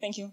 Thank you.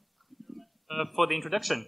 Uh, for the introduction.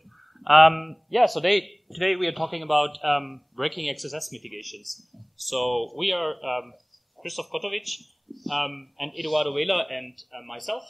Um, yeah, so they, today we are talking about um, breaking XSS mitigations. So we are um, Christoph Kotowicz um, and Eduardo Vela and uh, myself.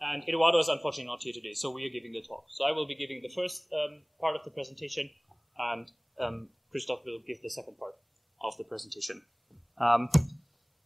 And Eduardo is unfortunately not here today, so we are giving the talk. So I will be giving the first um, part of the presentation, and um, Christoph will give the second part of the presentation.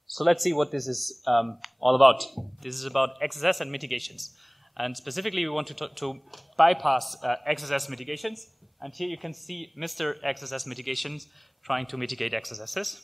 so let's see what this is all about. This is about XSS and mitigations. And specifically, we want to, to bypass uh, XSS mitigations. And here you can see Mr. XSS mitigations trying to mitigate XSSs.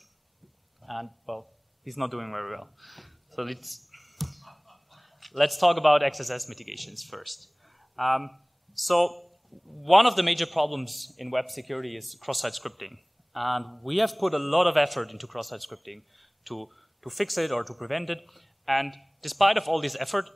And, well, he's not doing very well. So let's, let's talk about XSS mitigations first. Um, so one of the major problems in web security is cross-site scripting. And we have put a lot of effort into cross-site scripting to, to fix it or to prevent it. And despite of all this effort,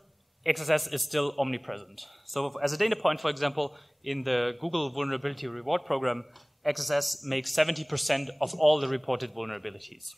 XSS is still omnipresent. So as a data point, for example, in the Google Vulnerability Reward Program, XSS makes 70% of all the reported vulnerabilities.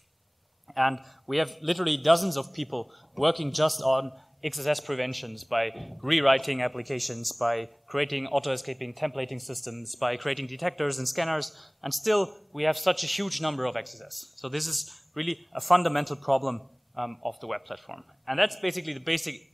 And we have literally dozens of people working just on XSS preventions by rewriting applications, by creating auto-escaping templating systems, by creating detectors and scanners, and still we have such a huge number of XSS. So this is really a fundamental problem um, of the web platform. And that's basically the basic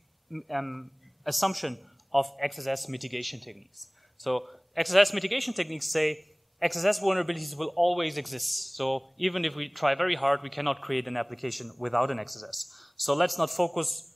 um, assumption of XSS mitigation techniques. So XSS mitigation techniques say XSS vulnerabilities will always exist. So even if we try very hard, we cannot create an application without an XSS. So let's not focus,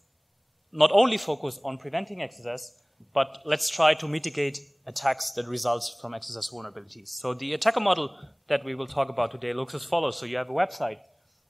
not only focus on preventing XSS, but let's try to mitigate attacks that results from XSS vulnerabilities. So the attacker model that we will talk about today looks as follows. So you have a website,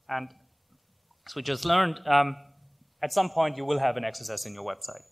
and as we just learned, um, at some point you will have an XSS in your website.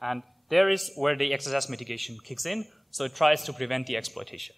And there is where the XSS mitigation kicks in, so it tries to prevent the exploitation.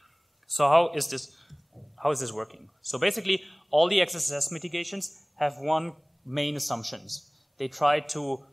So how is this, how is this working? So basically, all the XSS mitigations have one main assumptions. They try to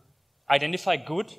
identify good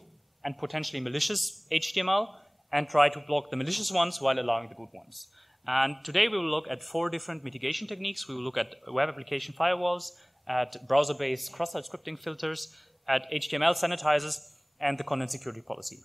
and potentially malicious HTML and try to block the malicious ones while allowing the good ones. And today we will look at four different mitigation techniques. We will look at web application firewalls, at browser-based cross-site scripting filters, at HTML sanitizers and the content security policy.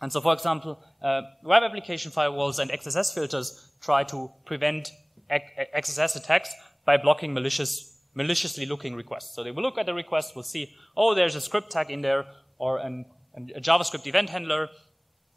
And so, for example, uh, web application firewalls and XSS filters try to prevent XSS attacks by blocking malicious, maliciously looking requests. So they will look at the request, will see, oh, there's a script tag in there or an, a JavaScript event handler,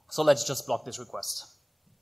so let's just block this request.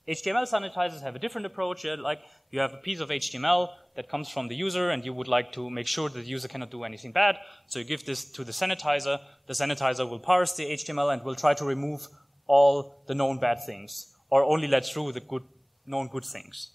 HTML sanitizers have a different approach. Uh, like you have a piece of HTML that comes from the user and you would like to make sure that the user cannot do anything bad. So you give this to the sanitizer. The sanitizer will parse the HTML and will try to remove all the known bad things or only let through the good, known good things.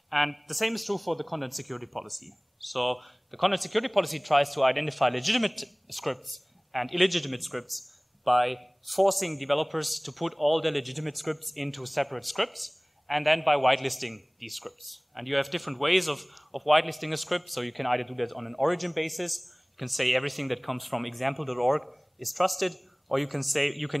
And the same is true for the content security policy. So the content security policy tries to identify legitimate scripts and illegitimate scripts by forcing developers to put all their legitimate scripts into separate scripts and then by whitelisting these scripts. And you have different ways of, of whitelisting a script, so you can either do that on an origin basis, you can say everything that comes from example.org is trusted, or you can say you can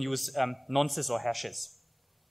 use um, nonces or hashes.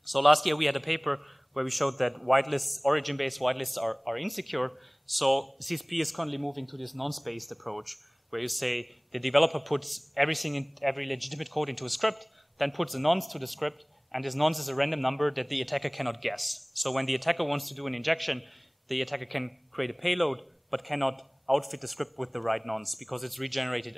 So last year we had a paper where we showed that whitelists, origin-based whitelists are, are insecure. So CSP is currently moving to this nonce-based approach, where you say the developer puts everything in every legitimate code into a script, then puts a nonce to the script, and this nonce is a random number that the attacker cannot guess. So when the attacker wants to do an injection, the attacker can create a payload, but cannot outfit the script with the right nonce because it's regenerated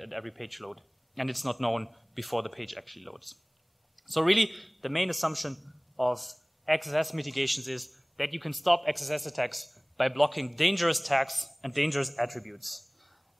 at every page load, and it's not known before the page actually loads. So really, the main assumption of XSS mitigations is that you can stop XSS attacks by blocking dangerous tags and dangerous attributes.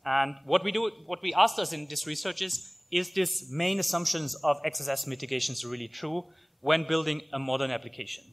And what we do, what we asked us in this research is, is this main assumptions of XSS mitigations really true? When building a modern application.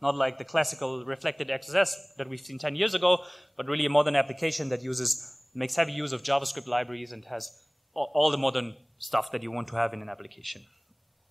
Not like the classical reflected XSS that we've seen 10 years ago, but really a modern application that uses, makes heavy use of JavaScript libraries and has all the modern stuff that you want to have in an application.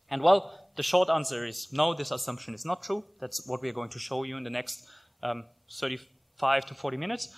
And well, the short answer is no, this assumption is not true. That's what we're going to show you in the next um, 35 to 40 minutes.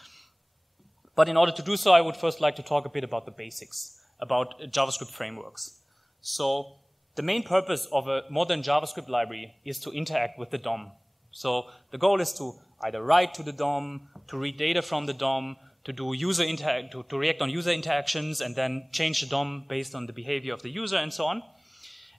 But in order to do so, I would first like to talk a bit about the basics, about JavaScript frameworks. So the main purpose of a modern JavaScript library is to interact with the DOM. So the goal is to either write to the DOM, to read data from the DOM, to do user interact, to, to react on user interactions and then change the DOM based on the behavior of the user and so on.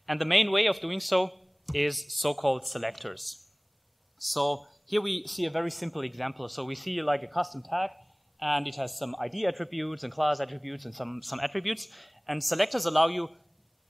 And the main way of doing so is so-called selectors. So here we see a very simple example. So we see like a custom tag, and it has some ID attributes and class attributes and some, some attributes. And selectors allow you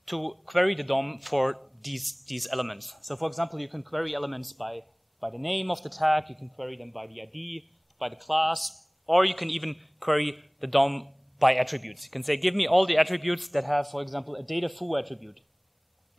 to query the DOM for these, these elements. So for example, you can query elements by, by the name of the tag, you can query them by the ID, by the class, or you can even query the DOM by attributes. You can say, give me all the attributes that have, for example, a data foo attribute.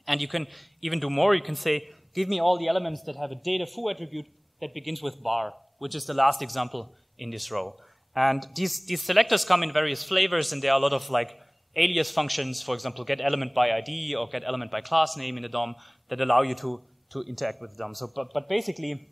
And you can even do more. You can say, give me all the elements that have a data foo attribute that begins with bar, which is the last example in this row. And these, these selectors come in various flavors, and there are a lot of like alias functions, for example, get element by ID or get element by class name in the DOM that allow you to, to interact with the DOM. So, but, but basically,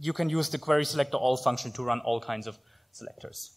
you can use the query selector all function to run all kinds of selectors.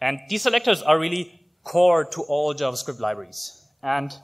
And these selectors are really core to all JavaScript libraries. And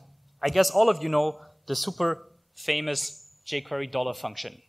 I guess all of you know the super famous jQuery dollar function.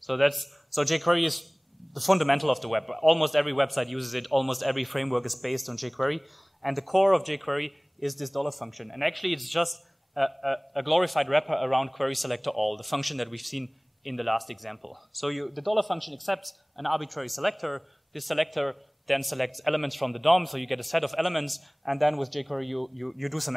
So that's, so jQuery is the fundamental of the web. Almost every website uses it. Almost every framework is based on jQuery. And the core of jQuery is this dollar function. And actually, it's just a, a, a, glorified wrapper around query selector all, the function that we've seen in the last example. So you, the dollar function accepts an arbitrary selector. This selector then selects elements from the DOM, so you get a set of elements, and then with jQuery you, you, you do some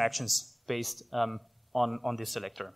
actions based um, on, on this selector.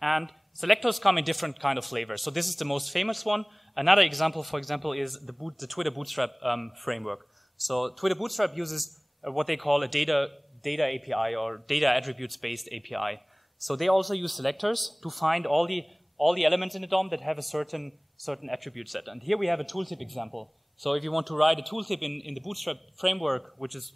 And selectors come in different kind of flavors. So this is the most famous one. Another example, for example, is the, boot, the Twitter Bootstrap um, framework. So Twitter Bootstrap uses what they call a data, data API or data attributes-based API. So they also use selectors to find all the, all the elements in the DOM that have a certain, certain attribute set. And here we have a tooltip example. So if you want to write a tooltip in, in the Bootstrap framework, which is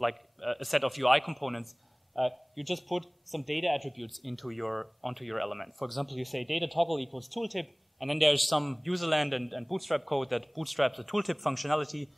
like a, a set of UI components, uh, you just put some data attributes into your, onto your element. For example, you say data toggle equals tooltip, and then there's some userland and, and Bootstrap code that bootstraps the tooltip functionality,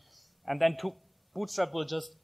and then to, Bootstrap will just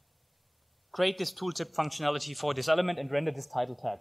create this tooltip functionality for this element and render this title tag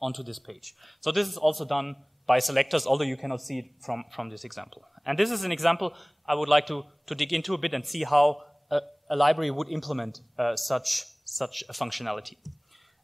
onto this page. So this is also done by selectors, although you cannot see it from, from this example. And this is an example I would like to, to dig into a bit and see how a, a library would implement uh, such, such a functionality.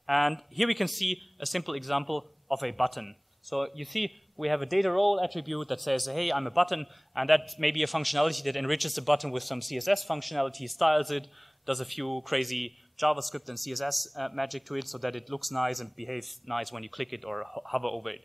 And here we can see a simple example of a button. So you see we have a data role attribute that says, hey, I'm a button, and that may be a functionality that enriches the button with some CSS functionality, styles it, does a few crazy JavaScript and CSS uh, magic to it so that it looks nice and behaves nice when you click it or ho hover over it.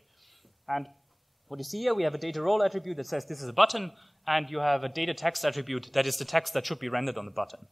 And what you see here, we have a data role attribute that says this is a button, and you have a data text attribute that is the text that should be rendered on the button.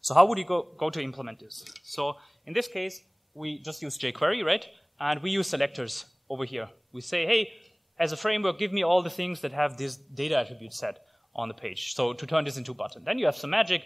So how would you go, go to implement this? So in this case, we just use jQuery, right? And we use selectors over here. We say, hey, as a framework, give me all the things that have this data attribute set on the page. So to turn this into a button. Then you have some magic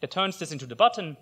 that turns this into the button,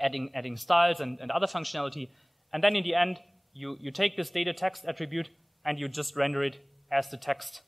adding, adding styles and, and other functionality. And then in the end, you, you take this data text attribute and you just render it as the text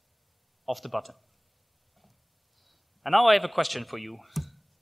of the button. And now I have a question for you.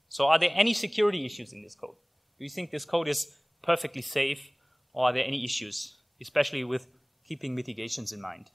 So are there any security issues in this code? Do you think this code is perfectly safe, or are there any issues, especially with keeping mitigations in mind?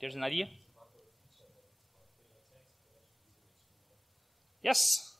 There's an idea? Yes.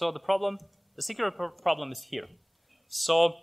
So the problem, the security problem is here. So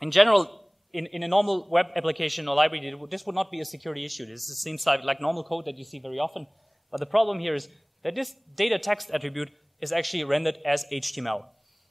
in general, in, in a normal web application or library, this would not be a security issue. This seems like, like normal code that you see very often. But the problem here is that this data text attribute is actually rendered as HTML.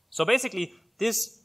So basically, this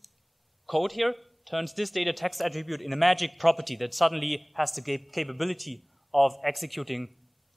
code here turns this data text attribute in a magic property that suddenly has the capability of executing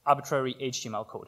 arbitrary HTML code.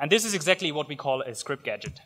And this is exactly what we call a script gadget.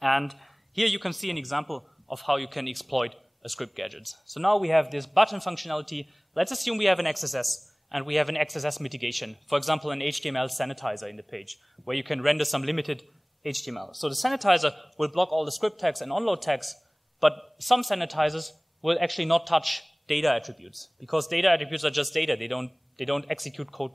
And here you can see an example of how you can exploit a script gadget. So now we have this button functionality. Let's assume we have an XSS and we have an XSS mitigation. For example, an HTML sanitizer in the page where you can render some limited HTML. So the sanitizer will block all the script tags and onload tags, but some sanitizers will actually not touch data attributes because data attributes are just data. They don't, they don't execute code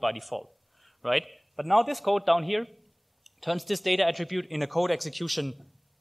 by default, right? But now this code down here turns this data attribute in a code execution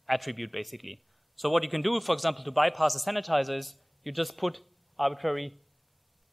attribute, basically. So what you can do, for example, to bypass a sanitizer is you just put arbitrary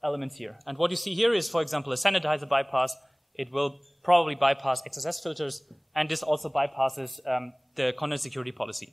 elements here. And what you see here is, for example, a sanitizer bypass. It will probably bypass XSS filters, and this also bypasses um, the content security policy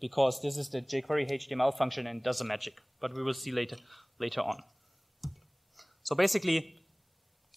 because this is the jQuery HTML function and does the magic. But we will see later, later on. So basically,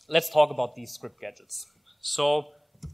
let's talk about these script gadgets. So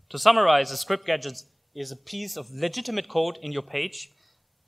to summarize, the script gadget is a piece of legitimate code in your page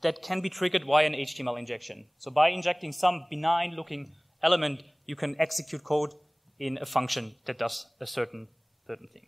that can be triggered via an HTML injection. So by injecting some benign looking element, you can execute code in a function that does a certain, certain thing.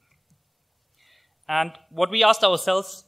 And what we asked ourselves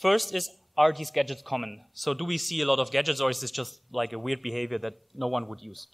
first is, are these gadgets common? So do we see a lot of gadgets or is this just like a weird behavior that no one would use?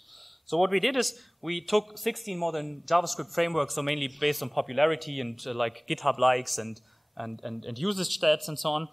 So what we did is we took 16 modern JavaScript frameworks, so mainly based on popularity and uh, like GitHub likes and, and, and, and usage stats and so on.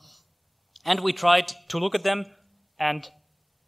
And we tried to look at them and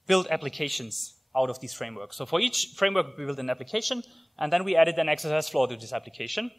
build applications out of these frameworks. So for each framework, we built an application, and then we added an XSS flow to this application.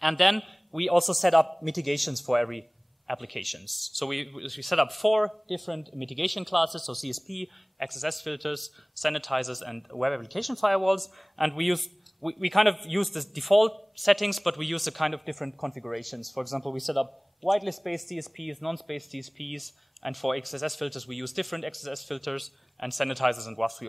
And then we also set up mitigations for every applications. So we, we set up four different mitigation classes, so CSP, XSS filters, sanitizers, and web application firewalls. And we use we, we kind of use the default settings, but we use a kind of different configurations. For example, we set up whitelist-based CSPs, nonce-based CSPs, and for XSS filters, we use different XSS filters, and sanitizers and WAFs, we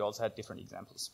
also had different examples.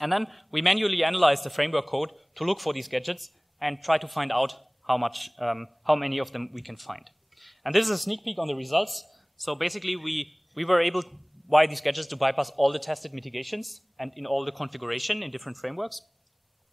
And then we manually analyze the framework code to look for these gadgets and try to find out how much, um, how many of them we can find. And this is a sneak peek on the results. So basically, we, we were able, via these gadgets, to bypass all the tested mitigations and in all the configuration in different frameworks.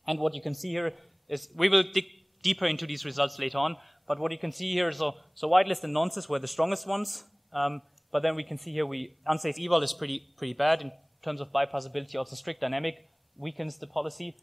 And what you can see here is, we will dig deeper into these results later on, but what you can see here is, so, so whitelist and nonces were the strongest ones, um, but then we can see here we, unsafe eval is pretty, pretty bad in terms of bypassability, also strict dynamic weakens the policy,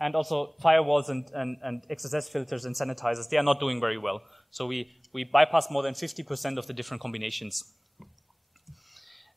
and also firewalls and, and, and XSS filters and sanitizers, they are not doing very well. So we, we bypass more than 50% of the different combinations.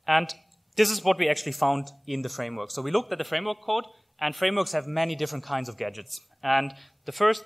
And this is what we actually found in the framework. So we looked at the framework code, and frameworks have many different kinds of gadgets. And the first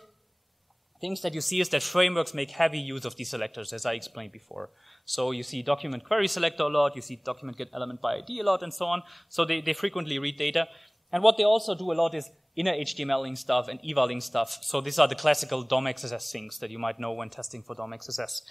things that you see is that frameworks make heavy use of these selectors, as I explained before. So you see document query selector a lot, you see document get element by ID a lot, and so on. So they, they frequently read data. And what they also do a lot is inner HTMLing stuff and evaling stuff. So these are the classical DOM XSS things that you might know when testing for DOM XSS.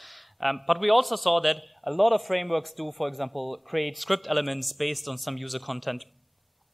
Um, but we also saw that a lot of frameworks do, for example, create script elements based on some user content.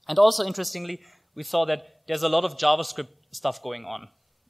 And also interestingly, we saw that there's a lot of JavaScript stuff going on.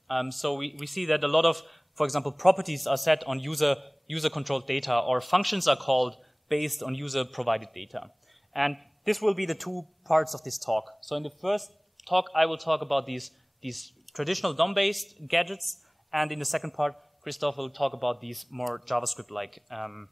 Um, so we, we see that a lot of, for example, properties are set on user, user controlled data or functions are called based on user provided data. And this will be the two parts of this talk. So in the first talk, I will talk about these, these traditional DOM-based gadgets, and in the second part, Christoph will talk about these more JavaScript-like um,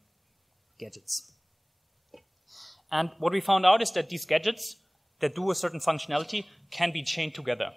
gadgets. And what we found out is that these gadgets that do a certain functionality can be chained together.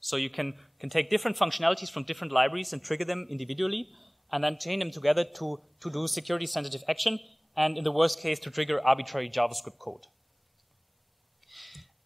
So you can, can take different functionalities from different libraries and trigger them individually, and then chain them together to, to do security-sensitive action, and in the worst case, to trigger arbitrary JavaScript code.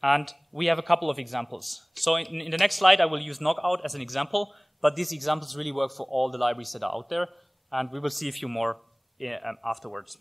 And we have a couple of examples. So in, in, the next slide, I will use Knockout as an example, but these examples really work for all the libraries that are out there, and we will see a few more uh, afterwards.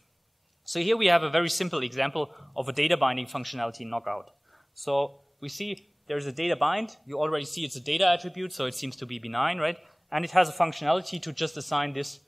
So here we have a very simple example of a data binding functionality in Knockout. So we see there's a data bind. You already see it's a data attribute, so it seems to be benign, right? And it has a functionality to just assign this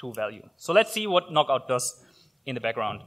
to value. So let's see what Knockout does in the background.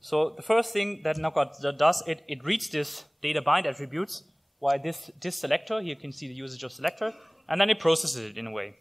So the first thing that Knockout does, it, it reads this data bind attributes via this, this selector. Here you can see the usage of selector. And then it processes it in a way.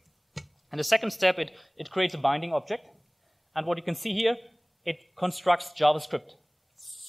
And the second step, it, it creates a binding object. And what you can see here, it constructs JavaScript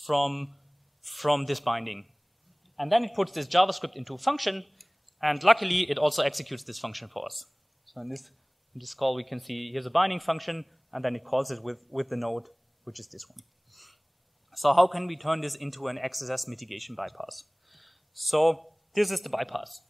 from, from this binding. And then it puts this JavaScript into a function, and luckily it also executes this function for us. So in this, in this call, we can see here's a binding function, and then it calls it with, with the node, which is this one. So how can we turn this into an XSS mitigation bypass? So this is the bypass.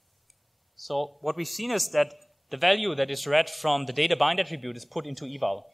So what we've seen is that the value that is read from the data bind attribute is put into eval.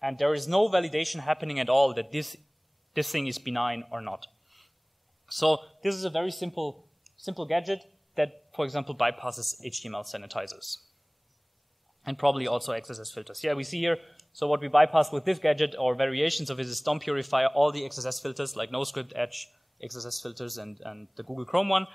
And there is no validation happening at all that this, this thing is benign or not. So this is a very simple, simple gadget that, for example, bypasses HTML sanitizers. And probably also XSS filters. Yeah, we see here so what we bypass with this gadget or variations of it is DOM purifier, all the XSS filters like NoScript, Edge, XSS filters, and, and the Google Chrome one.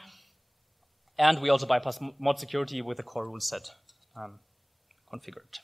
And we also bypass mod security with the core rule set um, configured.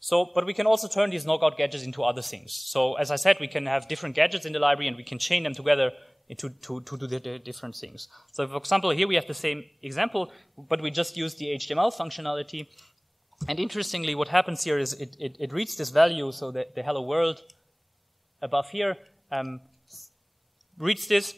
So, but we can also turn these knockout gadgets into other things. So as I said, we can have different gadgets in the library and we can chain them together to, to, to do the different things. So for example, here we have the same example, but we just use the HTML functionality. And interestingly, what happens here is it, it, it reads this value, so the, the hello world above here um, reads this,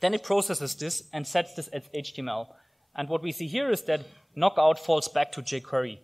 then it processes this and sets this as HTML. And what we see here is that knockout falls back to jQuery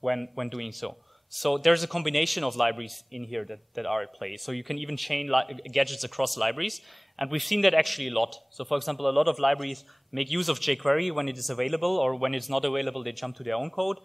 when, when doing so. So there's a combination of libraries in here that, that are at play. So you can even chain gadgets across libraries. And we've seen that actually a lot. So for example, a lot of libraries make use of jQuery when it is available, or when it's not available, they jump to their own code.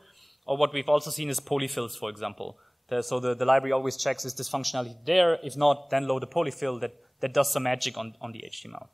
Or what we've also seen is polyfills, for example. The, so the, the library always checks, is this functionality there? If not, then load a polyfill that, that does some magic on, on the HTML.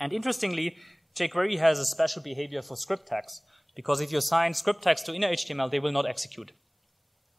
And interestingly, jQuery has a special behavior for script tags, because if you assign script tags to inner HTML, they will not execute.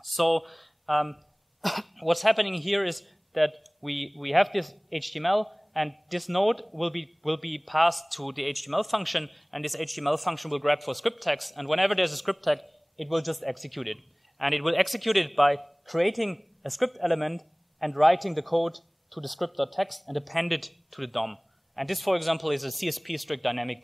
So um, what's happening here is that we, we have this HTML, and this node will be, will be passed to the HTML function, and this HTML function will grab for script tags, and whenever there's a script tag, it will just execute it. And it will execute it by creating a script element and writing the code to the script.text and append it to the DOM. And this, for example, is a CSP strict dynamic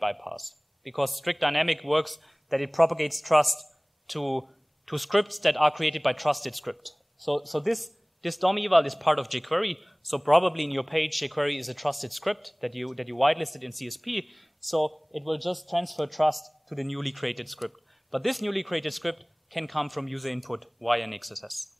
bypass because strict dynamic works that it propagates trust to, to scripts that are created by trusted script. So, so this, this DOM eval is part of jQuery. So probably in your page, jQuery is a trusted script that you, that you whitelisted in CSP. So it will just transfer trust to the newly created script. But this newly created script can come from user input via an XSS.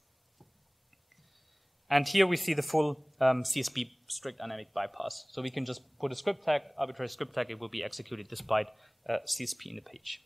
And here we see the full um, CSP strict dynamic bypass. So we can just put a script tag, arbitrary script tag, it will be executed despite uh, CSP in the page.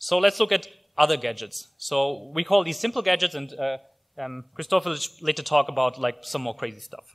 So let's look at other gadgets. So we call these simple gadgets, and uh, um, Christoph will later talk about like some more crazy stuff.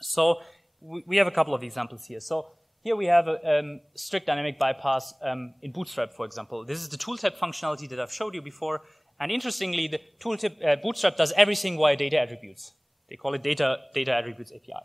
So we, we have a couple of examples here. So here we have a um, strict dynamic bypass um, in Bootstrap, for example. This is the tooltip functionality that I've showed you before. And interestingly, the tooltip uh, Bootstrap does everything via data attributes. They call it data, data attributes API.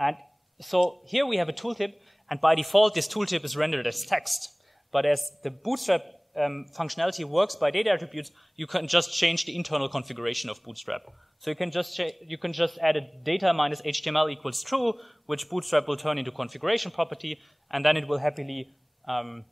And so here we have a tooltip, and by default, this tooltip is rendered as text. But as the Bootstrap um, functionality works by data attributes, you can just change the internal configuration of Bootstrap. So you can just you can just add a data minus HTML equals true, which Bootstrap will turn into configuration property, and then it will happily um,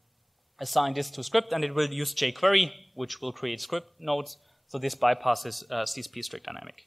assign this to script, and it will use jQuery, which will create script nodes. So this bypasses uh, CSP strict dynamic.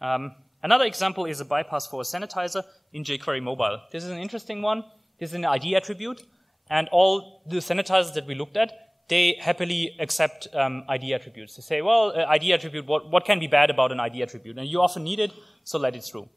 Um, another example is a bypass for a sanitizer in jQuery mobile. This is an interesting one. This is an ID attribute, and all the sanitizers that we looked at they happily accept um, ID attributes. They say, well, uh, ID attribute, what, what can be bad about an ID attribute? And you often need it, so let it through.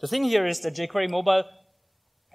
The thing here is that jQuery Mobile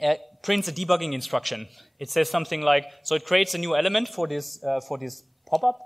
uh, prints a debugging instruction. It says something like, so it creates a new element for this, uh, for this pop-up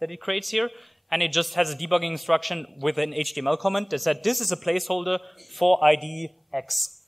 that it creates here, and it just has a debugging instruction with an HTML comment that said, this is a placeholder for ID X.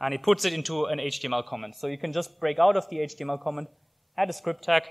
And it puts it into an HTML comment. So you can just break out of the HTML comment, add a script tag,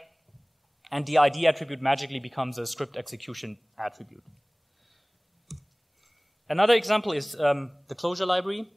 and the ID attribute magically becomes a script execution attribute. Another example is um, the closure library.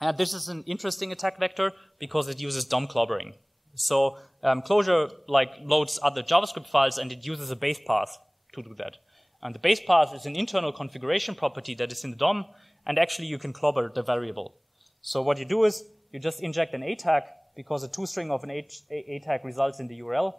And this is an interesting attack vector because it uses DOM clobbering. So um, Closure like loads other JavaScript files and it uses a base path to do that. And the base path is an internal configuration property that is in the DOM, and actually you can clobber the variable. So what you do is you just inject an A tag because a two string of an A, a tag results in the URL,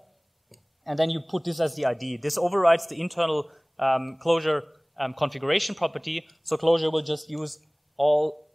and then you put this as the ID. This overrides the internal um, Closure um, configuration property, so closure will just use all,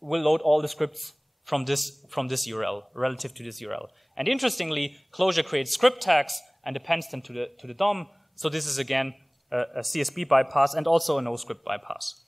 will load all the scripts from this, from this URL, relative to this URL. And interestingly, closure creates script tags and appends them to the, to the DOM, so this is again a, a CSP bypass and also a no-script bypass.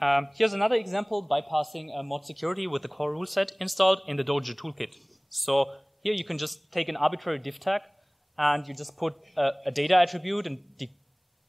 Um, here's another example bypassing mod security with the core rule set installed in the Dojo toolkit. So here you can just take an arbitrary div tag and you just put a, a data attribute and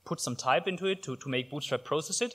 put some type into it to, to make Bootstrap process it.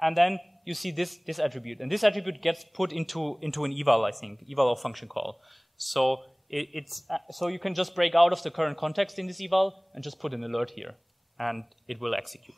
And then you see this, this attribute. And this attribute gets put into, into an eval, I think, eval or function call. So it, it's, uh, so you can just break out of the current context in this eval and just put an alert here and it will execute.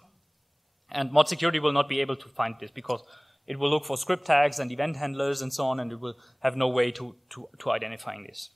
And mod security will not be able to find this because it will look for script tags and event handlers and so on, and it will have no way to, to, to identifying this.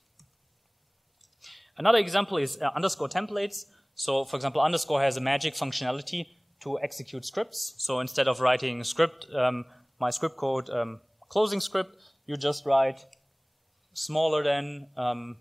Another example is uh, underscore templates. So for example, underscore has a magic functionality to execute scripts. So instead of writing script um, my script code um, closing script, you just write smaller than um,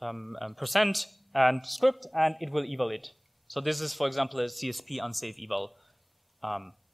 um, um, percent and script, and it will eval it. So this is, for example, a CSP unsafe eval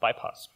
bypass.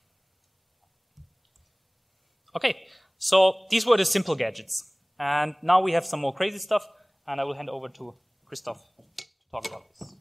Okay, so these were the simple gadgets. And now we have some more crazy stuff, and I will hand over to Christoph to talk about this.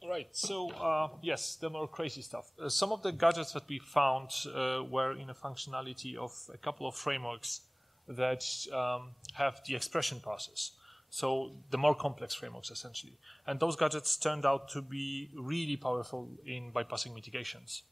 All right, so uh, yes, the more crazy stuff. Uh, some of the gadgets that we found uh, were in a functionality of a couple of frameworks that um, have the expression parsers. So the more complex frameworks, essentially. And those gadgets turned out to be really powerful in bypassing mitigations.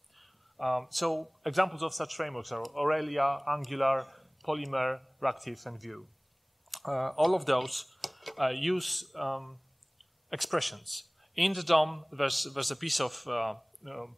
Um, so examples of such frameworks are Aurelia, Angular, Polymer, Ractive, and Vue. Uh, all of those uh, use um, expressions. In the DOM, there's, there's a piece of, uh,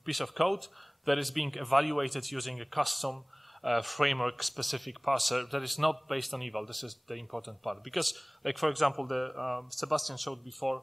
piece of code that is being evaluated using a custom uh, framework specific parser that is not based on eval. This is the important part. Because, like, for example, the um, Sebastian showed before,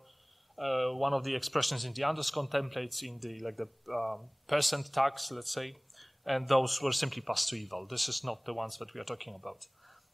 uh, one of the expressions in the underscore templates in the like the um, percent tags, let's say, and those were simply passed to eval. This is not the ones that we are talking about.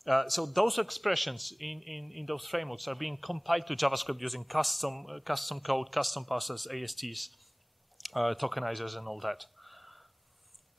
Uh, so those expressions in, in, in, those frameworks are being compiled to JavaScript using custom uh, custom code, custom parsers, ASTs, uh, tokenizers, and all that.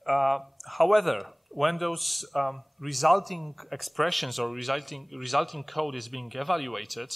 Uh, however, when those um, resulting expressions or resulting resulting code is being evaluated,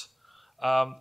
um,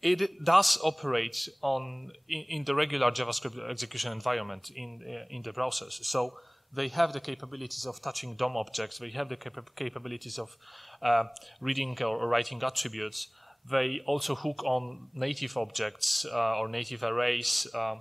it does operate on in, in, the regular JavaScript execution environment in uh, in the browsers. So they have the capabilities of touching DOM objects. They have the cap capabilities of uh, reading or, or, writing attributes. They also hook on native objects uh, or native arrays. Um,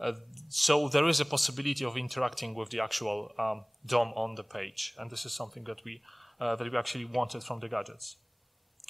uh, so there is a possibility of interacting with the actual um, DOM on the page, and this is something that we uh, that we actually wanted from the gadgets.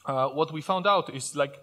Uh, what we found out is like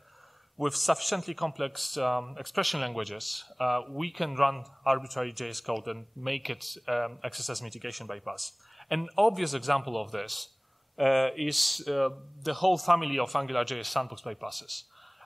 with sufficiently complex um, expression languages, uh, we can run arbitrary JS code and make it um, XSS mitigation bypass. An obvious example of this uh, is uh, the whole family of AngularJS sandbox bypasses.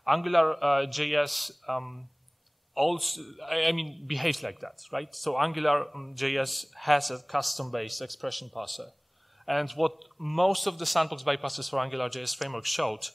AngularJS uh, um, also, I mean, behaves like that, right? So AngularJS has a custom-based expression parser. And what most of the sandbox bypasses for AngularJS framework showed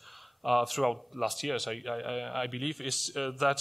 uh, throughout last years, I, I, I believe, is uh, that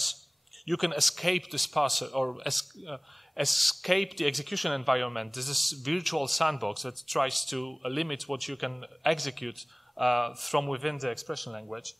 you can escape this parser or es uh, escape the execution environment. This is virtual sandbox that tries to limit what you can execute uh, from within the expression language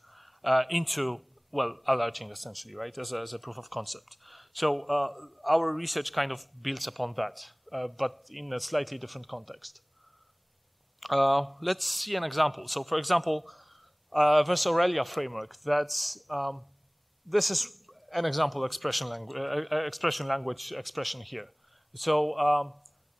uh, into, well, alerting essentially, right, as a, as a proof of concept. So uh, our research kind of builds upon that, but in a slightly different context. let's see an example. So for example, uh, Aurelia framework. That's um, this is an example expression language, uh, uh, expression language expression here. So um,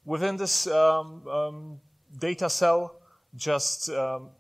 within this um, um data cell, just um,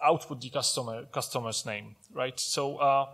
output the customer customer's name, right? So uh,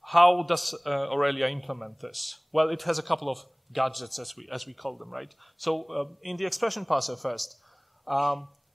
how does uh, Aurelia implement this? Well, it has a couple of gadgets as we as we call them, right? So uh, in the expression parser first.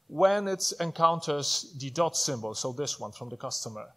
When it encounters the dot symbol, so this one from the customer,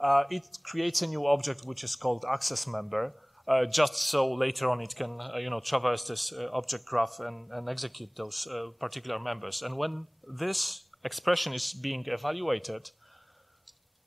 uh, it creates a new object which is called access member, uh, just so later on it can uh, you know, traverse this uh, object graph and, and execute those uh, particular members. And when this expression is being evaluated,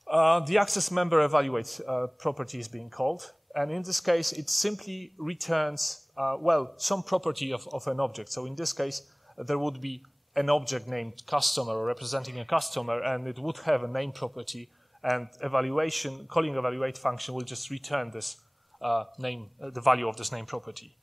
uh, the access member evaluate property is being called. And in this case, it simply returns, well, some property of, of an object. So in this case, there would be an object named customer or representing a customer, and it would have a name property, and evaluation, calling evaluate function will just return this uh, name, uh, the value of this name property.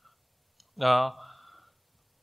Uh,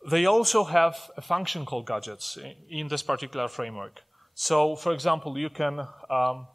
they also have a function called gadgets in this particular framework. So, for example, you can um,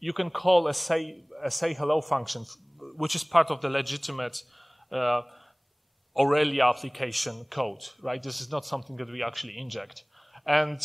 you can call a say a say hello function, which is part of the legitimate uh, Aurelia application code, right? This is not something that we actually inject. And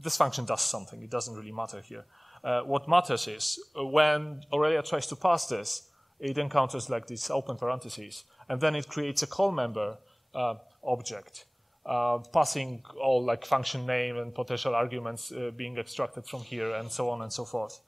this function does something. It doesn't really matter here. Uh, what matters is when Aurelia tries to pass this, it encounters like these open parentheses, and then it creates a call member uh, object, uh, passing all like function name and potential arguments uh, being extracted from here, and so on and so forth.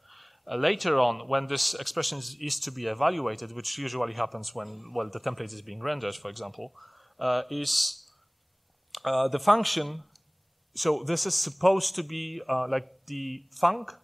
Uh, later on, when this expression is, to be evaluated, which usually happens when, well, the template is being rendered, for example, uh, is uh, the function so this is supposed to be uh, like the func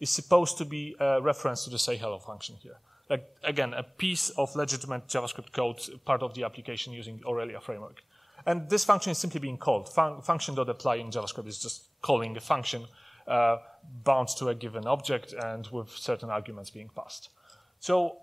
is supposed to be a reference to the say hello function here. Like again, a piece of legitimate JavaScript code, part of the application using Aurelia framework. And this function is simply being called. Fun function.apply in JavaScript is just calling a function uh, bound to a given object and with certain arguments being passed. So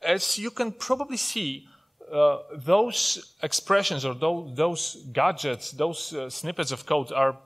as you can probably see, uh, those expressions or those, those gadgets, those uh, snippets of code are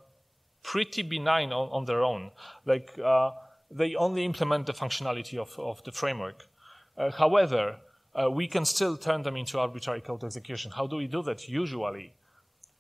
pretty benign on, on their own. Like uh, they only implement the functionality of, of the framework. Uh, however, uh, we can still turn them into arbitrary code execution. How do we do that usually?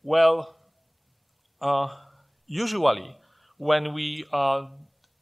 Well, usually when we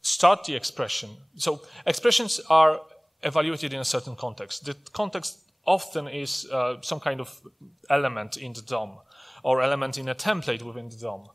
start the expression, so expressions are evaluated in a certain context. The context often is uh, some kind of element in the DOM or element in a template within the DOM.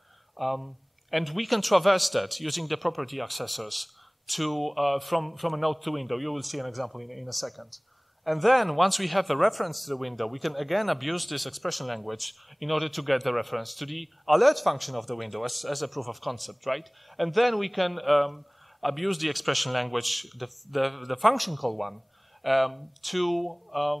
Um, and we can traverse that using the property accessors to, uh, from, from a node to window. You will see an example in, in a second. And then once we have the reference to the window, we can again abuse this expression language in order to get the reference to the alert function of the window as, as a proof of concept, right? And then we can um, abuse the expression language, the, the, the function call one, um, to, uh,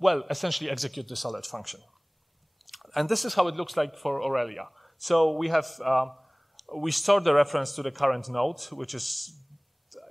well, essentially execute this alert function. And this is how it looks like for Aurelia. So we have, uh, we store the reference to the current node, which is,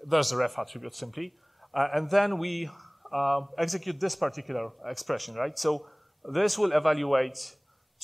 there's a ref attribute simply. Uh, and then we uh, execute this particular expression, right? So this will evaluate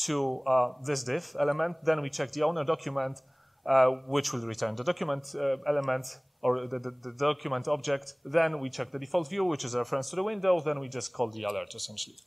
to uh, this div element. Then we check the owner document, uh, which will return the document element or the, the, the, document object. Then we check the default view, which is a reference to the window. Then we just call the alert, essentially.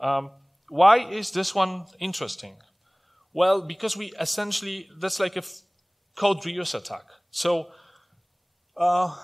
Um, why is this one interesting? Well, because we essentially, that's like a code reuse attack. So uh,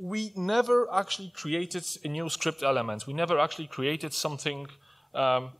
we never actually created a new script element. We never actually created something um,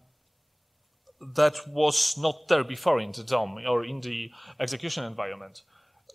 that was not there before in the DOM or in the execution environment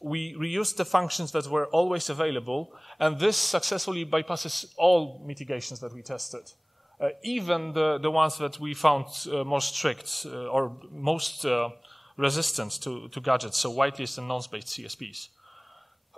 we reused the functions that were always available, and this successfully bypasses all mitigations that we tested. Uh, even the, the ones that we found uh, more strict uh, or most uh, resistant to, to gadgets, so whitelist and nonce-based CSPs.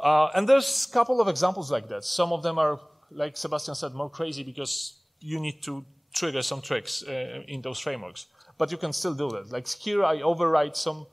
Uh, and there's a couple of examples like that. Some of them are, like Sebastian said, more crazy because you need to trigger some tricks uh, in those frameworks. But you can still do that. Like here, I override some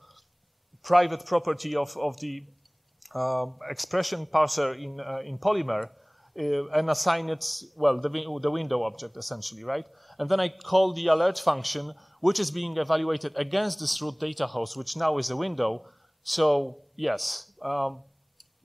private property of, of the um, expression parser in, uh, in Polymer uh, and assign it, well, the, the window object essentially, right? And then I call the alert function, which is being evaluated against this root data host, which now is a window. So yes, um,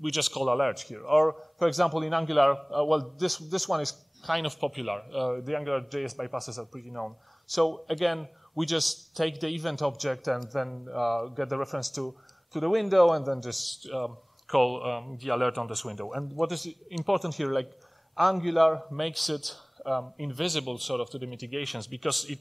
we just call alert here. Or for example, in Angular, uh, well, this, this one is kind of popular. Uh, the Angular JS bypasses are pretty known. So again, we just take the event object and then uh, get the reference to, to the window and then just um, call um, the alert on this window. And what is important here, like Angular makes it um, invisible sort of to the mitigations because it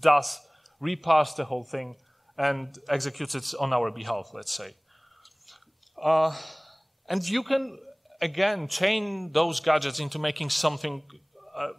does repass the whole thing and executes it on our behalf, let's say. Uh, and you can, again, chain those gadgets into making something uh,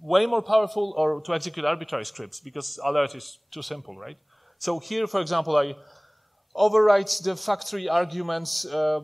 way more powerful or to execute arbitrary scripts because alert is too simple, right? So here, for example, I overwrites the factory arguments, uh,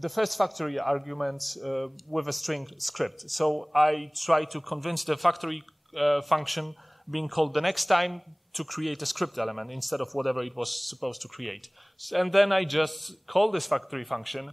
the first factory argument uh, with a string script. So I try to convince the factory uh, function being called the next time to create a script element instead of whatever it was supposed to create. And then I just call this factory function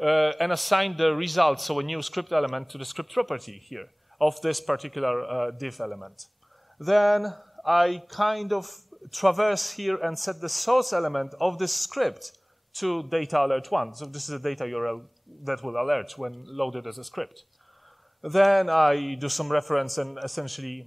uh, and assign the result, so a new script element to the script property here of this particular uh, div element. Then I kind of traverse here and set the source element of this script to data alert one. So this is a data URL that will alert when loaded as a script. Then I do some reference and essentially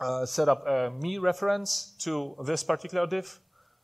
uh, set up a me reference to this particular div.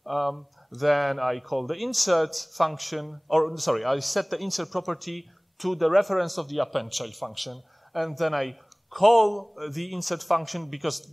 Um, then I call the insert function, or sorry, I set the insert property to the reference of the append child function. And then I call the insert function because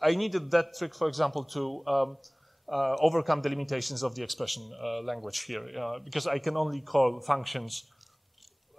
I needed that trick, for example, to um, uh, overcome the limitations of the expression uh, language here, uh, because I can only call functions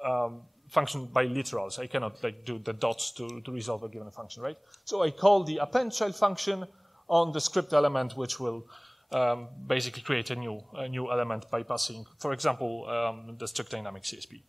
um, function by literals. I cannot like do the dots to, to resolve a given function, right? So I call the append child function on the script element, which will um, basically create a new, a new element by passing, for example, um, the strict dynamic CSP.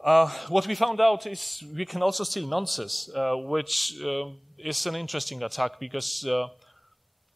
Uh, what we found out is we can also steal nonces, uh, which um, is an interesting attack because uh,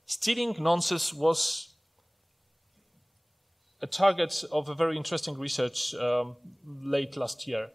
stealing nonces was a target of a very interesting research um, late last year,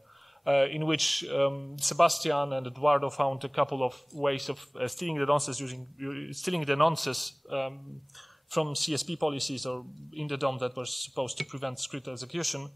uh, in which um, Sebastian and Eduardo found a couple of ways of uh, stealing the nonces using stealing the nonces um, from CSP policies or in the DOM that were supposed to prevent script execution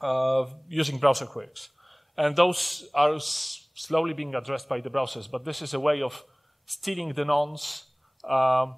uh, using browser queries. And those are slowly being addressed by the browsers, but this is a way of stealing the nonce um,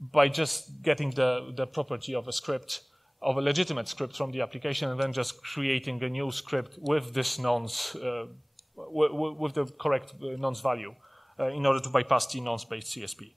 by just getting the, the property of a script, of a legitimate script from the application, and then just creating a new script with this nonce, uh, with the correct uh, nonce value uh, in order to bypass the nonce-based CSP.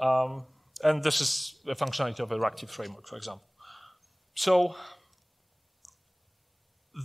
Um, and this is the functionality of a Ractive framework, for example. So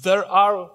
there are,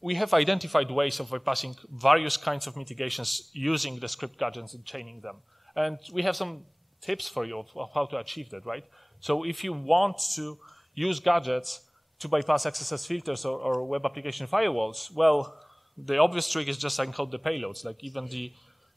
we have identified ways of bypassing various kinds of mitigations using the script gadgets and chaining them. And we have some tips for you of, of how to achieve that, right? So if you want to use gadgets to bypass XSS filters or, or, web application firewalls, well, the obvious trick is just encode the payloads. Like even the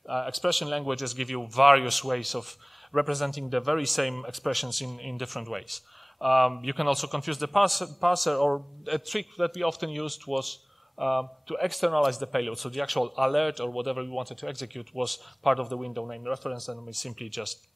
uh, expression languages give you various ways of representing the very same expressions in, in different ways. Um, you can also confuse the parser, or a trick that we often used was um, to externalize the payload. So the actual alert or whatever we wanted to execute was part of the window name reference, and we simply just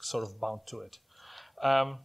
sort of bound to it. Um,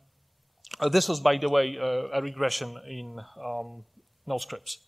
uh, this was, by the way, uh, a regression in um, NoScript's.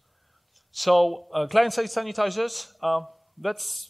So uh, client-side sanitizers, uh, that's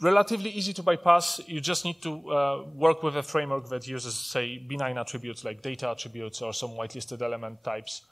relatively easy to bypass. You just need to uh, work with a framework that uses, say, benign attributes like data attributes or some whitelisted element types.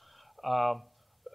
Um,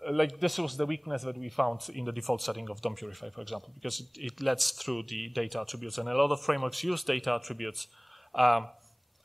like this was the weakness that we found in the default setting of DOMPurify, for example, because it, it lets through the data attributes, and a lot of frameworks use data attributes um,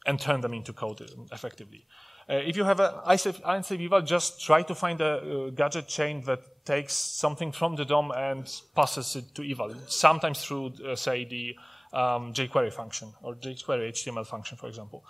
and turn them into code effectively. Uh, if you have an unsafe eval, just try to find a uh, gadget chain that takes something from the DOM and passes it to eval, sometimes through, uh, say, the um, jQuery function or jQuery HTML function, for example.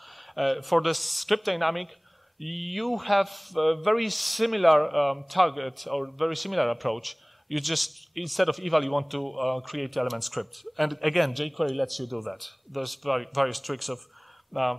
For the strict dynamic, you have a very similar um, target or very similar approach. You just, instead of eval, you want to uh, create the element script. And again, jQuery lets you do that. There's various tricks of uh,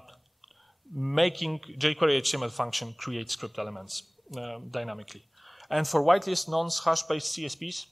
making jQuery HTML function create script elements uh, dynamically. And for whitelist nonce hash-based CSPs,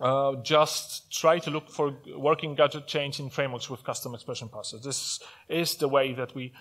uh, just try to look for working gadget chains in frameworks with custom expression parsers. This is the way that we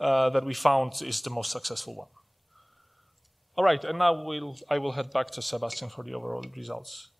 uh, that we found is the most successful one. All right, and now we'll, I will head back to Sebastian for the overall results.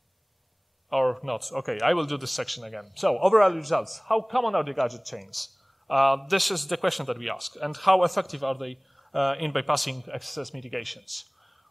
Or not. Okay, I will do this section again. So, overall results. How common are the gadget chains? Uh, this is the question that we ask. And how effective are they uh, in bypassing XSS mitigations?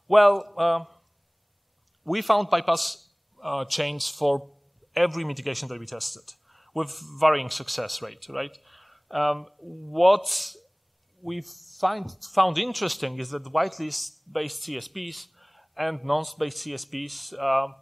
Well, uh, we found bypass uh, chains for every mitigation that we tested with varying success rate, right? Um, what we find, found interesting is that whitelist-based CSPs and nonce-based CSPs uh,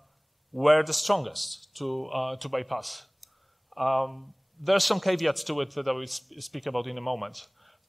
were the strongest to, uh, to bypass. Um, there's some caveats to it that I will speak about in a moment.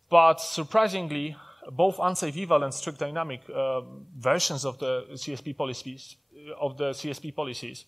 But surprisingly, both unsafe eval and strict dynamic uh, versions of the CSP policies, of the CSP policies,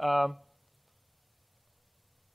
um,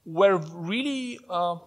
were really uh,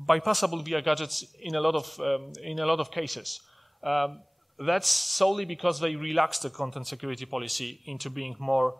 bypassable via gadgets in a lot of um, in a lot of cases. Um, that's solely because they relaxed the content security policy into being more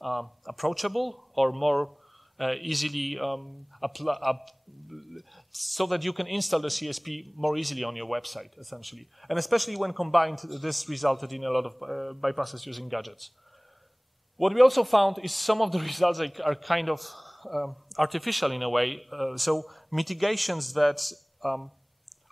um, approachable or more uh, easily um, so that you can install the CSP more easily on your website, essentially. And especially when combined, this resulted in a lot of uh, bypasses using gadgets. What we also found is some of the results are kind of um, artificial in a way. Uh, so mitigations that um,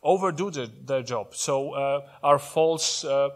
overdo the, their job, so uh, are false uh,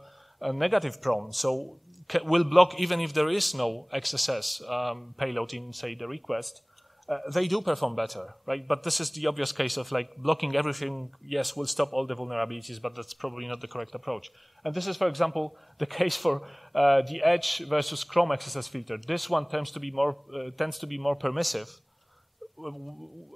negative prone, so will block even if there is no XSS um, payload in, say, the request. Uh, they do perform better, right? But this is the obvious case of like blocking everything. Yes, will stop all the vulnerabilities, but that's probably not the correct approach. And this is, for example, the case for uh, the Edge versus Chrome XSS filter. This one tends to be more uh, tends to be more permissive,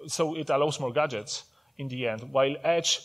so it allows more gadgets in the end, while Edge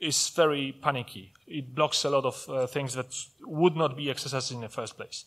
is very panicky. It blocks a lot of uh, things that would not be XSS in the first place.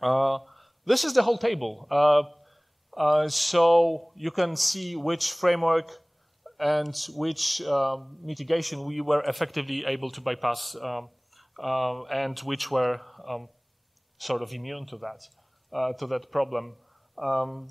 Uh, this is the whole table. Uh, uh, so you can see which framework and which um, mitigation we were effectively able to bypass um, uh, and which were um, sort of immune to that, uh, to that problem. Um,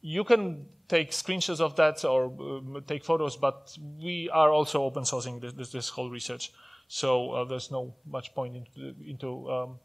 you can take screenshots of that or uh, take photos, but we are also open sourcing this, this, this whole research. So uh, there's no much point into, into um,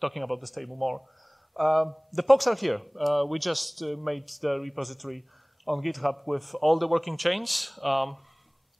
talking about this table more. Um, the POCs are here. Uh, we just uh, made the repository on GitHub with all the working chains. Um,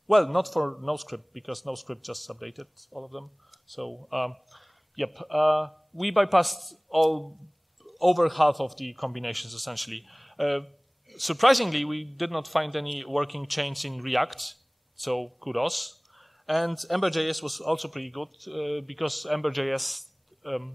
well, not for NoScript, because NoScript just updated all of them. So, um, yep. Uh, we bypassed all over half of the combinations, essentially. Surprisingly, we did not find any working chains in React, so kudos. And Ember.js was also pretty good, uh, because Ember.js um,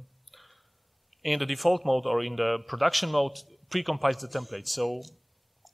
in the default mode or in the production mode precompiles the template. So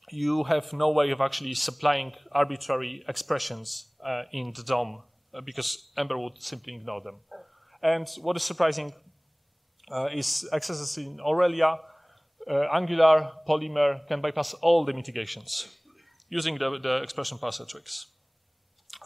you have no way of actually supplying arbitrary expressions uh, in the DOM uh, because Ember would simply ignore them. And what is surprising uh, is XSS in Aurelia, uh, Angular, Polymer can bypass all the mitigations using the, the expression parser tricks.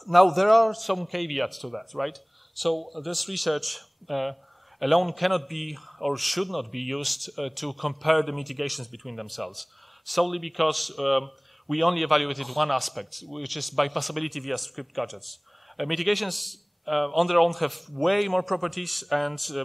Now, there are some caveats to that, right? So this research uh, alone cannot be or should not be used uh, to compare the mitigations between themselves, solely because um, we only evaluated one aspect, which is bypassability via script gadgets. Uh, mitigations uh, on their own have way more properties, and uh,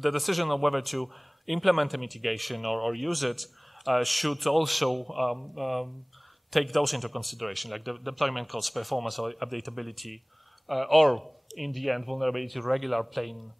the decision on whether to implement a mitigation or, or use it uh, should also um, um, take those into consideration, like the deployment cost, performance, or updatability, uh, or in the end, vulnerability to regular plain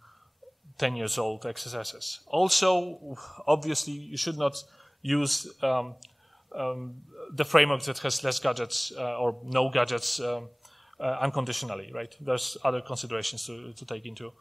10 years old XSSs. Also, obviously, you should not use um, um, the framework that has less gadgets uh, or no gadgets um, uh, unconditionally, right? There's other considerations to, to take into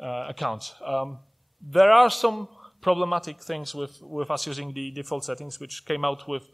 uh, account. Um, there are some problematic things with, with us using the default settings, which came out with,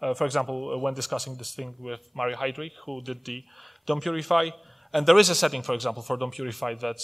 uh, for example, when discussing this thing with Mario Heiderich, who did the DOMPurify. And there is a setting, for example, for DOMPurify that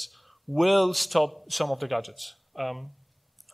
will stop some of the gadgets. Um,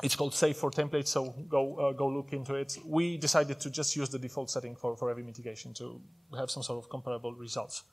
it's called Safe for Templates, so go, uh, go look into it. We decided to just use the default setting for, for every mitigation to have some sort of comparable results.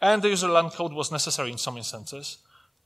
And the userland code was necessary in some instances,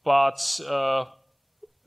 but uh,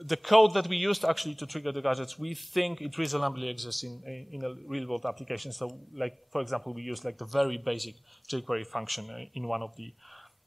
the code that we used actually to trigger the gadgets, we think it reasonably exists in, in a real-world application. So, like, for example, we use like the very basic jQuery function uh, in one of the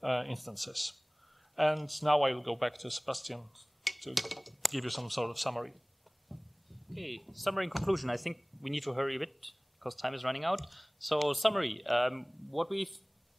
uh, instances. And now I will go back to Sebastian to give you some sort of summary. Okay, summary and conclusion. I think we need to hurry a bit because time is running out. So, summary. Um, what we've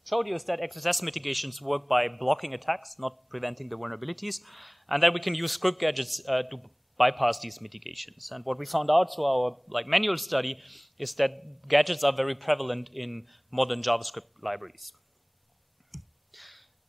showed you is that XSS mitigations work by blocking attacks, not preventing the vulnerabilities, and that we can use script gadgets uh, to bypass these mitigations. And what we found out through our like manual study is that gadgets are very prevalent in modern JavaScript libraries.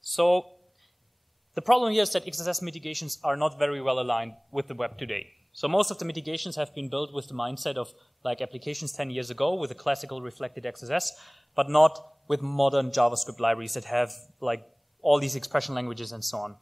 So the problem here is that XSS mitigations are not very well aligned with the web today. So most of the mitigations have been built with the mindset of like applications 10 years ago with a classical reflected XSS, but not with modern JavaScript libraries that have like all these expression languages and so on.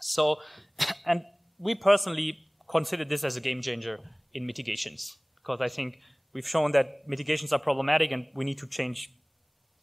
So, and we personally consider this as a game changer in mitigations because I think we've shown that mitigations are problematic and we need to change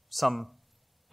some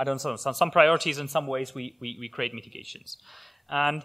I don't know, some, some priorities in some ways we, we, we create mitigations. And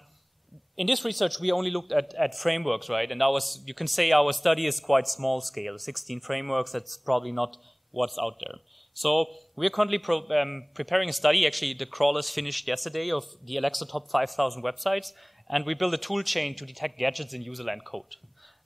in this research, we only looked at, at frameworks, right? And was, you can say our study is quite small scale, 16 frameworks, that's probably not what's out there. So we're currently pro, um, preparing a study, actually the crawlers finished yesterday of the Alexa top 5,000 websites, and we built a tool chain to detect gadgets in userland code.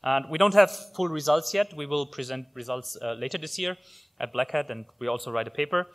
And we don't have full results yet. We will present results uh, later this year at Black Hat, and we also write a paper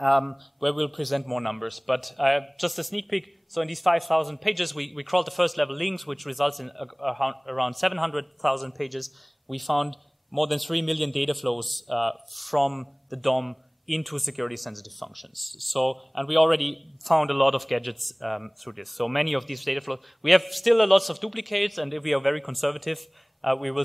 um, where we'll present more numbers. But uh, just a sneak peek. So in these 5,000 pages, we, we crawled the first level links, which results in a, around 700,000 pages. We found more than 3 million data flows uh, from the DOM into security sensitive functions. So, and we already found a lot of gadgets um, through this. So many of these data flows, we have still a lots of duplicates, and if we are very conservative, uh, we will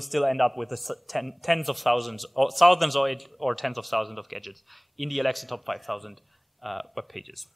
still end up with ten, tens of thousands, or thousands or, or, tens of thousands of gadgets in the Alexa Top 5000 uh, web pages.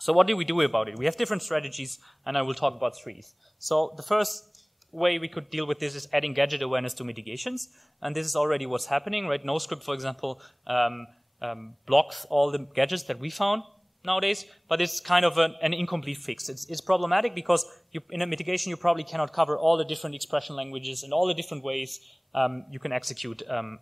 So what do we do about it? We have different strategies, and I will talk about three. So the first way we could deal with this is adding gadget awareness to mitigations, and this is already what's happening, right? NoScript, for example, um, um, blocks all the gadgets that we found nowadays, but it's kind of an, an incomplete fix. It's, it's problematic because you, in a mitigation you probably cannot cover all the different expression languages and all the different ways um, you can execute um,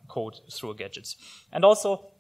code through gadgets. And also,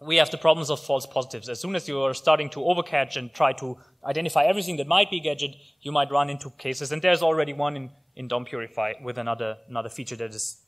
we have the problems of false positives. As soon as you are starting to overcatch and try to identify everything that might be gadget, you might run into cases. And there's already one in, in DOMPurify with another, another feature that is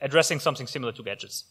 addressing something similar to gadgets.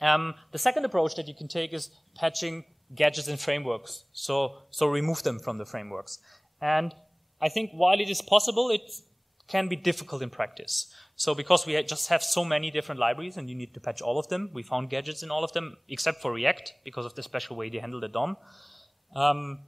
Um, the second approach that you can take is patching gadgets and frameworks. So, so remove them from the frameworks. And I think while it is possible, it can be difficult in practice. So because we just have so many different libraries and you need to patch all of them, we found gadgets in all of them, except for React, because of the special way they handle the DOM. Um,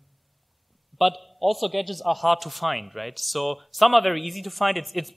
but also gadgets are hard to find, right? So some are very easy to find. It's, it's,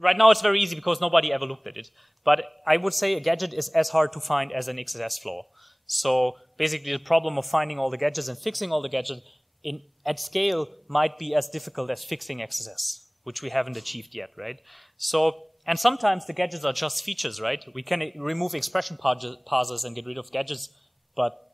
right now it's very easy because nobody ever looked at it. But I would say a gadget is as hard to find as an XSS flaw. So basically the problem of finding all the gadgets and fixing all the gadgets in, at scale might be as difficult as fixing XSS, which we haven't achieved yet, right? So, and sometimes the gadgets are just features, right? We can remove expression parsers and get rid of gadgets, but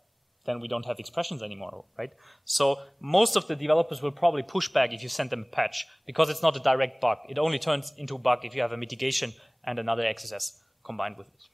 then we don't have expressions anymore, right? So most of the developers will probably push back if you send them a patch because it's not a direct bug. It only turns into a bug if you have a mitigation and another XSS combined with it.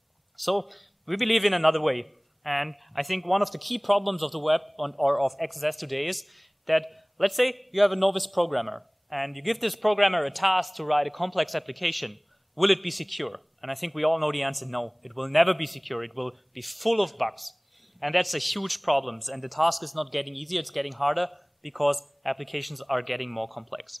So we believe in another way. And I think one of the key problems of the web or of XSS today is that let's say you have a novice programmer and you give this programmer a task to write a complex application. Will it be secure? And I think we all know the answer no. It will never be secure. It will be full of bugs. And that's a huge problem. And the task is not getting easier, it's getting harder because applications are getting more complex.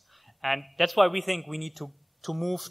And that's why we think we need to, to move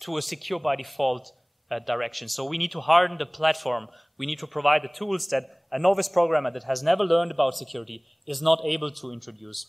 to a secure by default uh, direction. So we need to harden the platform. We need to provide the tools that a novice programmer that has never learned about security is not able to introduce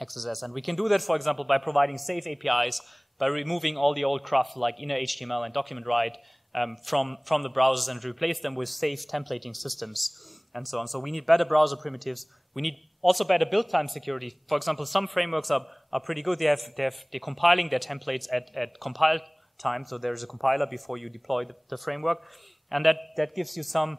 XSS. And we can do that, for example, by providing safe APIs, by removing all the old craft like inner HTML and document write um, from, from the browsers and replace them with safe templating systems and so on. So we need better browser primitives. We need also better build time security. For example, some frameworks are, are pretty good. They have, they have, they're compiling their templates at, at compile time. So there's a compiler before you deploy the, the framework. And that, that gives you some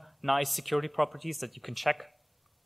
nice security properties that you can check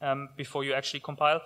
um, before you actually compile.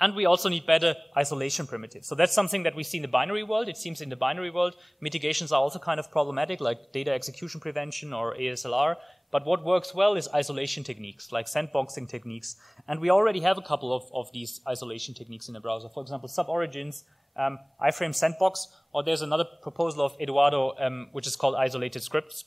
And we also need better isolation primitives. So that's something that we see in the binary world. It seems in the binary world, mitigations are also kind of problematic, like data execution prevention or ASLR. But what works well is isolation techniques, like sandboxing techniques. And we already have a couple of, of these isolation techniques in the browser. For example, suborigins, um, iframe sandbox, or there's another proposal of Eduardo, um, which is called isolated scripts.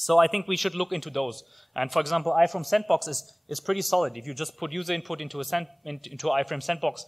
So I think we should look into those. And for example, iframe sandbox is, is pretty solid. If you just put user input into a sand, into iframe sandbox,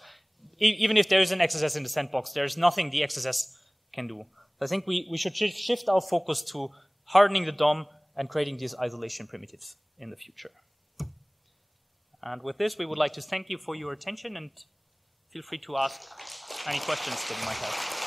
e even if there is an XSS in the sandbox, there's nothing the XSS can do. I think we, we should sh shift our focus to hardening the DOM and creating these isolation primitives in the future. And with this, we would like to thank you for your attention and feel free to ask any questions that you might have.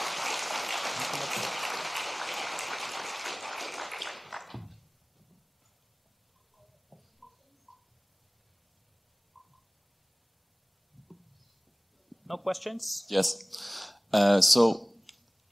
No questions? Yes. Uh, so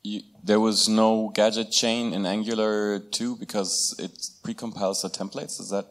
you, there was no gadget chain in Angular 2 because it precompiles the templates. Is that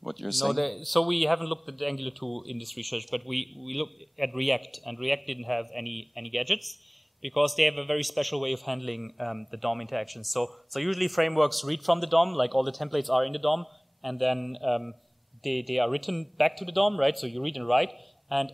what you're saying? No, so we haven't looked at Angular 2 in this research, but we, we looked at React, and React didn't have any, any gadgets because they have a very special way of handling um, the DOM interactions. So, so usually frameworks read from the DOM, like all the templates are in the DOM, and then um, they, they are written back to the DOM, right? So you read and write. And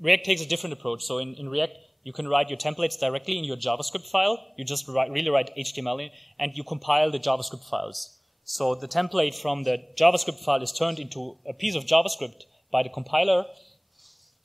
React takes a different approach. So in, in React, you can write your templates directly in your JavaScript file. You just write, really write HTML in, and you compile the JavaScript files. So the template from the JavaScript file is turned into a piece of JavaScript by the compiler,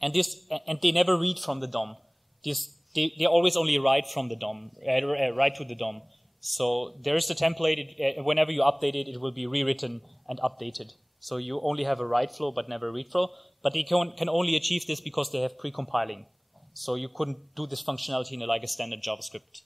and this and they never read from the DOM. This they, they always only write from the DOM, uh, uh, write to the DOM. So there is the template. It, uh, whenever you update it, it will be rewritten and updated. So you only have a write flow but never a read flow. But they can, can only achieve this because they have pre-compiling. So you couldn't do this functionality in a, like a standard JavaScript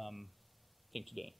um, thing today.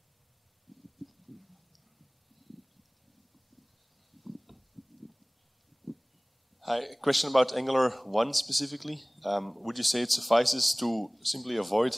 Hi, a question about Angular 1 specifically. Um, would you say it suffices to simply avoid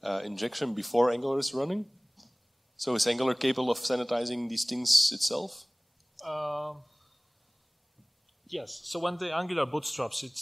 uh, injection before Angular is running? So is Angular capable of sanitizing these things itself? Um, yes. So when the Angular bootstraps, it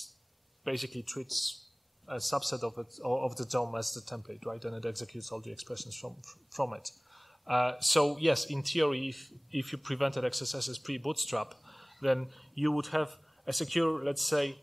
basically treats a subset of it of the DOM as the template, right? And it executes all the expressions from from it. Uh, so yes, in theory, if if you prevented XSS's pre-bootstrap, then you would have a secure, let's say,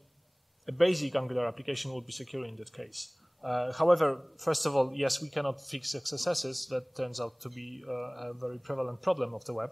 a basic Angular application would be secure in that case. Uh, however, first of all, yes, we cannot fix XSSs. That turns out to be uh, a very prevalent problem of the web.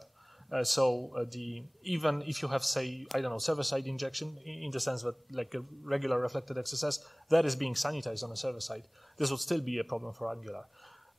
Uh, so uh, the even if you have, say, I don't know, server-side injection, in the sense that like a regular reflected XSS, that is being sanitized on a server side, this would still be a problem for Angular.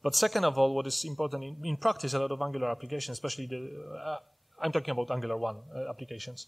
But second of all, what is important in, in practice, a lot of Angular applications, especially the, uh, I'm talking about Angular 1 uh, applications,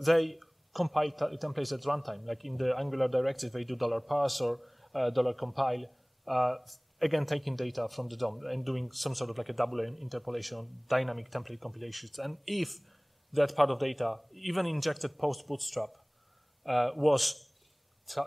they compile templates at runtime. Like in the Angular directive, they do dollar $parse or uh, dollar $compile, uh, again taking data from the DOM and doing some sort of like a double interpolation on dynamic template compilations. And if that part of data, even injected post-bootstrap, uh, was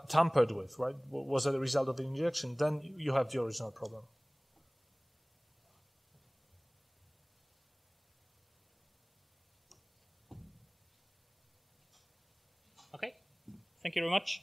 tampered with, right, was a result of the injection, then you have the original problem. Okay, thank you very much.